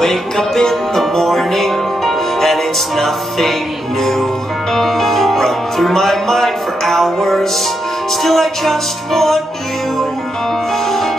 wake up in the morning and it's nothing new. Run through my mind for hours, still I just want you.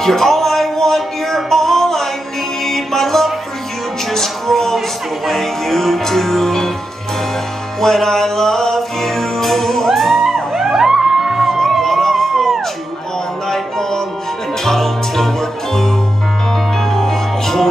You're all I want, you're all I need. My love for you just grows the way you do. When I love you,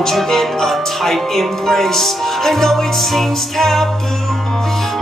hold you in a tight embrace. I know it seems taboo,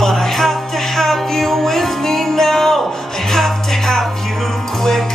but I have to have you with me now. I have to have you quick.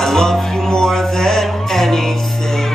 I love you more than anything.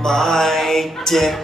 My dick.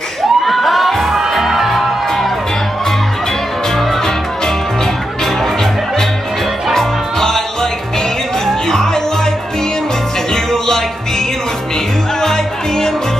I like being with you. I like being with you. you like being with me. You like being with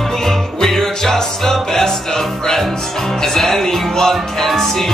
anyone can see.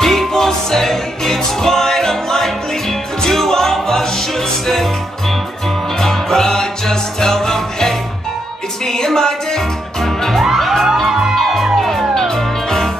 People say it's quite unlikely the two of us should stick. But I just tell them, hey, it's me and my dick.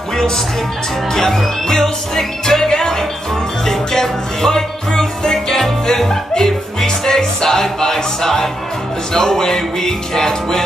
We'll stick together. We'll stick together, Through thick and thin. fight through thick and thin. If we stay side by side, there's no way we can't win.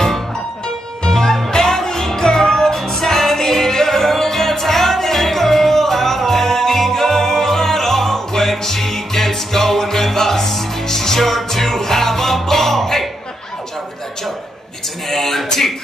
She gets going with us, she's sure to have a ball. Hey, watch out with that joke. It's an antique.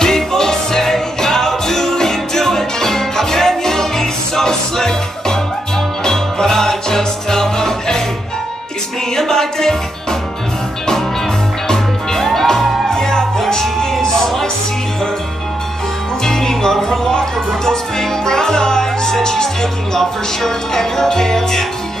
People say, How do you do it? How can you be so slick? But I just tell them, Hey, it's me and my dick. Yeah, there she is. Oh, I see her. Leaning on her locker with those big brown eyes. And she's taking off her shirt and her pants.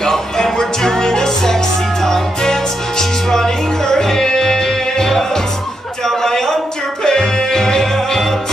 Go. And we're doing a sexy time dance. She's running her hands down my underpants.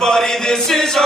Buddy, this is our